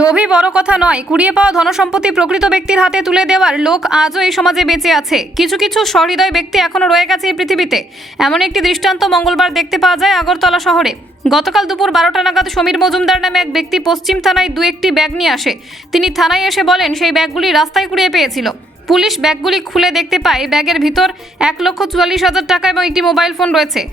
লোভই বড় কথা নয়। কুড়িয়ে পাওয়া ধনসম্পত্তি প্রকৃত ব্যক্তির হাতে তুলে দেওয়ার লোক আজও এই সমাজে বেঁচে আছে। কিছু কিছু সহৃদয় ব্যক্তি এখনও রয়ে গেছে এই পৃথিবীতে। এমন একটি দৃষ্টান্ত মঙ্গলবার দেখতে পাওয়া যায় আগরতলা শহরে। গতকাল দুপুর বারোটা নাগাদ সমীর মজুমদার নামে এক ব্যক্তি পশ্চিম থানায় দু একটি ব্যাগ নিয়ে আসে। তিনি থানায় এসে বলেন, সেই ব্যাগগুলি রাস্তায় কুড়িয়ে পেয়েছিল। পুলিশ ব্যাগগুলি খুলে দেখতে পায়। ব্যাগের ভিতর এক লক্ষ চুয়াল্লিশ হাজার টাকা এবং একটি মোবাইল ফোন রয়েছে।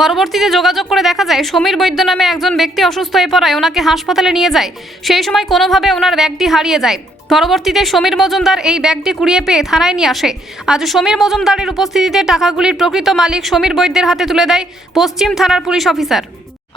পরবর্তীতে যোগাযোগ করে দেখা যায়, সমীর বৈদ্য নামে একজন ব্যক্তি অসুস্থ হয়ে পড়ায় ওনাকে হাসপাতালে নিয়ে যায়। সেই সময় কোনোভাবে ওনার ব্যাগটি হারিয়ে যায়। পরবর্তীতে সমীর মজুমদার এই ব্যাগটি কুড়িয়ে পেয়ে থানায় নিয়ে আসে। আজ সমীর মজুমদারের উপস্থিতিতে টাকাগুলির প্রকৃত মালিক সমীর বৈদ্যের হাতে তুলে দেয় পশ্চিম থানার পুলিশ অফিসার।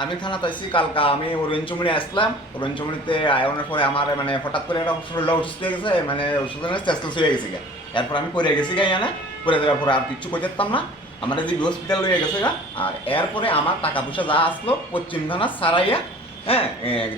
আমি থানাতে আসছি কালকা আমি ওরেঞ্চমুড়ি আসলাম। ওরেঞ্চমুড়িতে আয়নের পরে আমার মানে হঠাৎ করে একটা শরীরটা হয়ে গেছে মানে ওষুধ চেষ্টা হয়ে গেছে গা। এরপর আমি পড়ে গেছি গা ইয়ানে পড়ে যাওয়ার পরে আর কিচ্ছু করতে পারতাম না। আমার যে হসপিটাল হয়ে গেছে গা, আর এরপরে আমার টাকা পয়সা যা আসলো পশ্চিম থানা সারাইয়া হ্যাঁ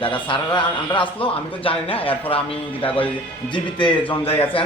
জায়গা সারারা আন্ডার আসলো, আমি তো জানি না। এরপরে আমি যেটা কই জীবিতে জঞ্জাই আছে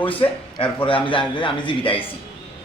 হয়েছে এরপরে আমি জানি যে আমি জীবিতে আইছি।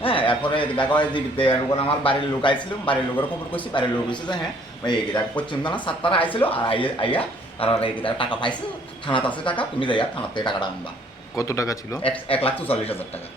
হ্যাঁ এরপরে দেখা হয় জীবিতে, এরপর আমার বাড়ির লোক আইছিল, বাড়ির লোকের খবর করছি বাড়ির লোক কইছে যে হ্যাঁ এই দেখ পশ্চিম থানা সাতটারা আইছিল আর আইয়া তারা এই দেখ টাকা পাইছে থানাতে আছে টাকা তুমি যাইয়া থানার থেকে টাকাটা আনবা। কত টাকা ছিল? এক লাখ চল্লিশ হাজার টাকা।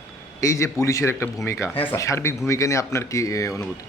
এই যে পুলিশের একটা ভূমিকা হ্যাঁ। সার্বিক ভূমিকা নিয়ে আপনার কি অনুভূতি?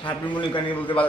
সার্বিক মূল্যকা নিয়ে বলতে পারো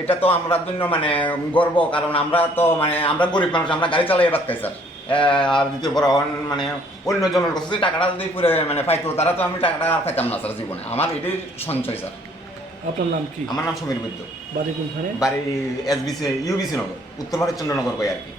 এটা তো আমরা জন্য মানে গর্ব কারণ আমরা তো মানে আমরা গরিব মানুষ আমরা গাড়ি চালাই বাদ খাই স্যার। আর দ্বিতীয় বড় মানে অন্য জনের কাছে টাকাটা যদি পুরো মানে পাইতো তারা তো আমি টাকাটা পাইতাম না স্যার জীবনে। আমার এটাই সঞ্চয় স্যার। আপনার নাম কি? আমার নাম সমীর বৈদ্য। বাড়ি কোনখানে? বাড়ি এসবিসি ইউবিসি নগর উত্তর ভারত চন্দ্রনগর কই আর কি।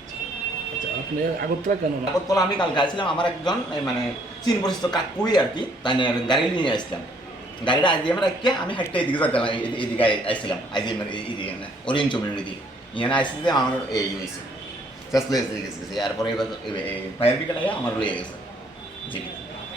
আচ্ছা আপনি আগরতলা কেন? আগরতলা আমি কাল গেছিলাম আমার একজন মানে চীন পরিচিত কাকুই আর কি তাই গাড়ি নিয়ে আসলাম গাড়িটা আজ আমরা রেখে আমি হাইটটা এদিকে এই- এদিকে আসছিলাম আজ আমার এইদিকে না ওরিয়েন্ট চমির দিকে। ইয়ানে আসছি যে আমার এই হয়েছে শেষ লয়ে গেছে এরপরে এবার ফায়ার ব্রিগেড আইয়া আমার রয়ে গেছে জি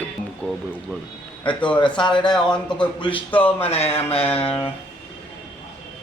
তো ক- ব- ব- এই তো স্যার এটা অন্ত পুলিশ তো মানে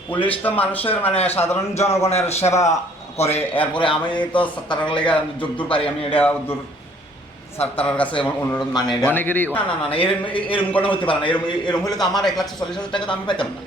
পুলিশ তো মানুষের মানে সাধারণ জনগণের সেবা করে। এরপরে আমি তো তার লেগে যদ্দূর পারি আমি এটা দূর স্যার তার কাছে অনুরোধ মানে অনেকেরই- না না না এরম এরম কোনো হতে পারে না। এরম এরম হলে তো আমার এক লাখ চল্লিশ হাজার টাকা তো আমি পাইতাম না।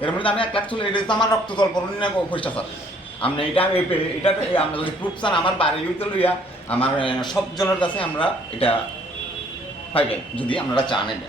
এরম হলে আমি এক লাখ চল্লিশ এটা তো আমার রক্ত জল না পয়সা স্যার। আমরা এটা আমি এটা আমরা যদি প্রুফ চান আমার বাড়ি লইয়া আমার সব জনের কাছে আমরা এটা পাইবেন যদি আপনারা চান এটা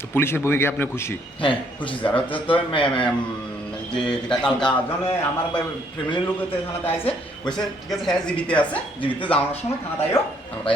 তো পুলিশের ভূমিকায় আপনি খুশি? হ্যাঁ খুশি স্যার। তো যে যেটা কালকা জনে আমার ফ্যামিলির লোক থানাতে আইছে কইছে ঠিক আছে হ্যাঁ জীবিতে আছে। জীবিতে যাওয়ার সময় থানাতে আইও থানাতে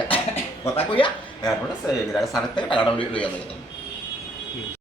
কথা কইয়া তারপরে সে স্যারের থেকে টাকাটা লই- লইয়া যাবে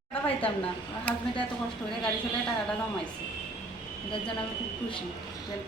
টাকা পাইতাম না। হাজবেন্ড এত কষ্ট করে গাড়ি চালিয়ে টাকাটা জমাইছে। এটার জন্য আমি খুব খুশি।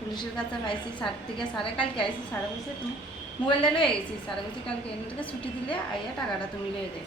পুলিশের কাছে পাইছি স্যার থেকে স্যারে কালকে আইসি স্যারে বলছে তুমি মোবাইলটা লয়ে গেছি স্যারে বলছে কালকে এনে থেকে ছুটি দিলে আইয়া টাকাটা তুমি লয়ে যাই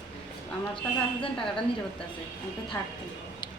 আমার কাছে যেন টাকাটা নিরাপত্তা আছে আমি তো থাকতে।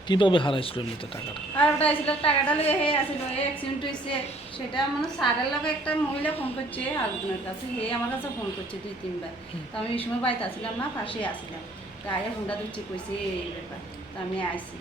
কীভাবে হারাইছিল এমনিতে টাকাটা? আর ওটা আসলে টাকাটা লয়ে হে আসিল হে অ্যাক্সিডেন্ট হয়েছে সেটা মানে স্যারের লগে একটা মহিলা ফোন করছে হাজবেন্ডের কাছে হে আমার কাছে ফোন করছে দুই তিনবার। তো আমি এই সময় বাড়িতে আসছিলাম না পাশে আসছিলাম তো আয়া ফোনটা দিচ্ছে কইছে এই ব্যাপার। তো আমি আইসি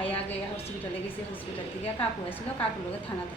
আয়া আগে হসপিটালে গেছি হসপিটাল থেকে কাকু আসছিল কাকুর লগে থানাতে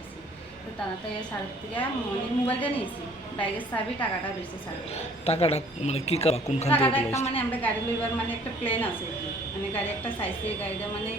আসি তো থানাতে স্যারের থেকে মানে মোবাইলটা নিয়েছি। বাইকের চাবি টাকাটা রয়েছে স্যার টাকাটা মানে কি কা- কোনখান থেকে টাকাটা একটা মানে আমরা গাড়ি লইবার মানে একটা প্লেন আছে মানে গাড়ি একটা চাইছে গাড়িটা মানে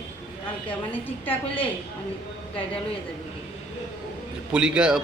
কালকে মানে ঠিকঠাক হলে মানে গাড়িটা লইয়া যাবে।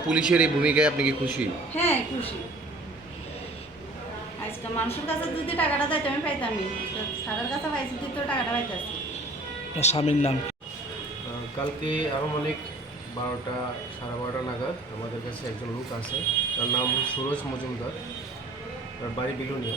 পুলিশের এই ভূমিকায় আপনি কি খুশি? হ্যাঁ খুশি। আজকে মানুষের কাছে যদি টাকাটা যাইতে আমি পাইতামই। সারের কাছে পাইছি তুই তো টাকাটা পাইতাছি। স্বামীর নাম কালকে আনুমানিক বারোটা, সাড়ে বারোটা নাগাদ আমাদের কাছে একজন লোক আছে তার নাম সুরজ মজুমদার। তার বাড়ি বিলুনিয়া।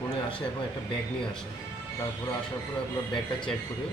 উনি আসে এবং একটা ব্যাগ নিয়ে আসে। তারপরে আসার পরে আপনার ব্যাগটা চেক করে।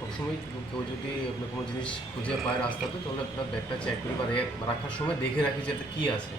সবসময় কেউ যদি আপনার কোনো জিনিস খুঁজে পায় রাস্তাতে তাহলে আপনার ব্যাগটা চেক করি বা রাখার সময় দেখে রাখি যে এটা কী আছে।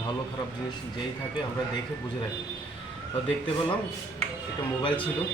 ভালো, খারাপ জিনিস যেই থাকে আমরা দেখে বুঝে রাখি। তো দেখতে পেলাম, একটা মোবাইল ছিল।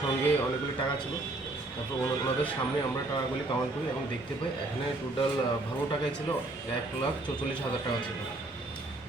সঙ্গে অনেকগুলি টাকা ছিল। তারপর ওনা- ওনাদের সামনে আমরা টাকাগুলি কাউন্ট করি এবং দেখতে পাই এখানে টোটাল ভালো টাকাই ছিল এক লাখ চৌচল্লিশ হাজার টাকা ছিল।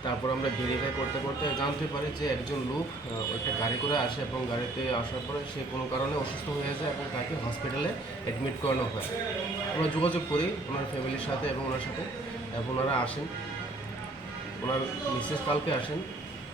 তারপর আমরা ভেরিফাই করতে করতে জানতে পারি যে একজন লোক একটা গাড়ি করে আসে এবং গাড়িতে আসার পরে সে কোনো কারণে অসুস্থ হয়ে যায় এবং তাকে হসপিটালে অ্যাডমিট করানো হয়। আমরা যোগাযোগ করি ওনার ফ্যামিলির সাথে এবং ওনার সাথে, এবং ওনারা আসেন। ওনার মিসেস কালকে আসেন।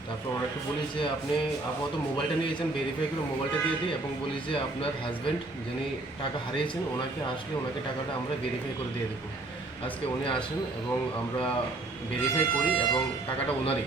তারপর ওনাকে বলি যে আপনি আপাতত মোবাইলটা নিয়েছেন ভেরিফাই করে মোবাইলটা দিয়ে দিই এবং বলি যে আপনার হাজব্যান্ড যিনি টাকা হারিয়েছেন ওনাকে আসলে ওনাকে টাকাটা আমরা ভেরিফাই করে দিয়ে দেবো। আজকে উনি আসেন এবং আমরা ভেরিফাই করি এবং টাকাটা ওনারই।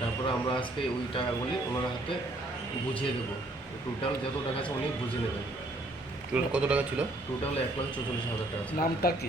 তারপরে আমরা আজকে ওই টাকাগুলি ওনার হাতে বুঝিয়ে দেবো। টোটাল যত টাকা আছে উনি বুঝে নেবেন। টোটাল কত টাকা ছিল? টোটাল এক লাখ চৌচল্লিশ হাজার টাকা আছে। নামটা কি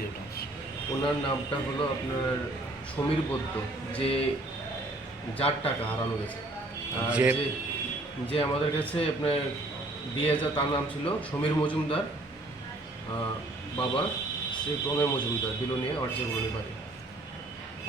ওনার নামটা হলো আপনার সমীর বদ্য যে যার টাকা হারানো গেছে। যে- আমাদের কাছে আপনার দিয়ে যা তার নাম ছিল সমীর মজুমদার বাবা শ্রী প্রণয় মজুমদার বিলোনিয়া অর্জে বলনি বাড়ি।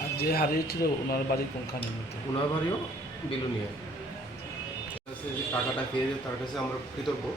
আর যে হারিয়েছিল ওনার বাড়ি কোনখানে? ওনার বাড়িও বিলোনিয়া। যে টাকাটা পেয়ে যায় তার কাছে আমরা কৃতজ্ঞ।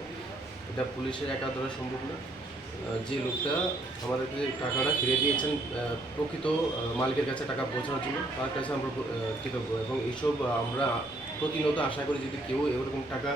এটা পুলিশের একা ধরা সম্ভব না। যে লোকটা আমাদেরকে টাকাটা ফিরে দিয়েছেন প্রকৃত মালিকের কাছে টাকা পৌঁছানোর জন্য তার কাছে আমরা কৃতজ্ঞ এবং এইসব আমরা প্রতিনিয়ত আশা করি যদি কেউ এরকম টাকা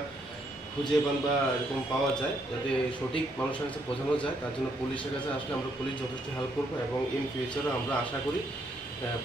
খুঁজে পান বা এরকম পাওয়া যায়, যাতে সঠিক মানুষের কাছে পৌঁছানো যায়, তার জন্য পুলিশের কাছে আসলে আমরা পুলিশ যথেষ্ট হেল্প করব এবং ইন ফিউচারও আমরা আশা করি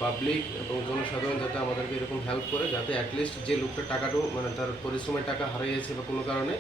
পাবলিক এবং জনসাধারণ যাতে আমাদেরকে এরকম হেল্প করে, যাতে অ্যাটলিস্ট যে লোকটা টাকাটাও মানে তার পরিশ্রমের টাকা হারিয়েছে বা কোনো কারণে,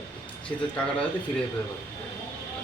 সে টাকাটা যাতে ফিরে যেতে পারে।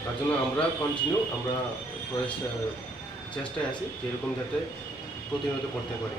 তার জন্য আমরা কন্টিনিউ আমরা চেষ্টায় আছি যে এরকম যাতে প্রতিনিয়ত করতে পারি।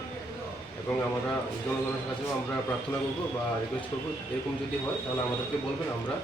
এবং আমরা জনগণের কাছেও আমরা প্রার্থনা করব বা রিকোয়েস্ট করব, এরকম যদি হয় তাহলে আমাদেরকে বলবেন আমরা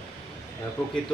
প্রকৃত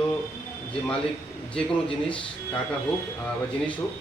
যে মালিক, যে কোনো জিনিস, টাকা হোক বা জিনিস হোক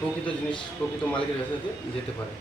প্রকৃত জিনিস, প্রকৃত মালিকের কাছে যেতে পারে।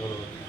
ধন্যবাদ।